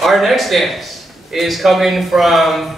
Our next dance is coming from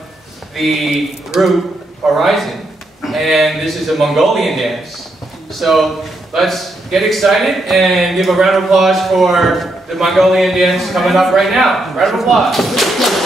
the group Horizon, and this is a Mongolian dance. So let's get excited and give a round of applause for the Mongolian dance coming up right now. Round of applause.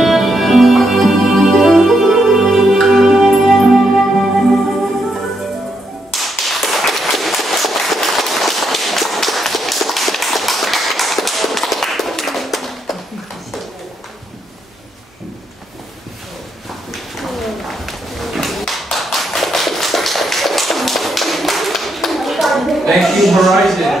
Thank you, Horizon,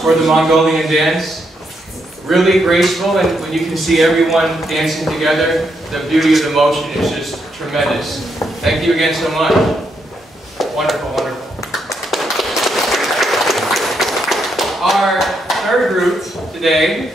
for the Mongolian dance. Really graceful, and when you can see everyone dancing together, the beauty of the motion is just tremendous. Thank you again so much. Wonderful, wonderful. Our third group today,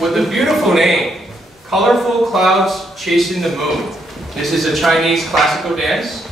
with a beautiful name, Colorful Clouds Chasing the Moon. This is a Chinese classical dance.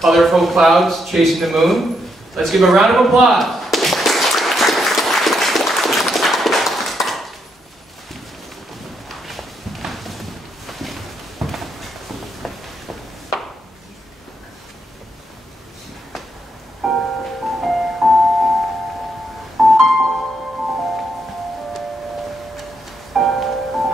Colorful Clouds Chasing the Moon. Let's give a round of applause.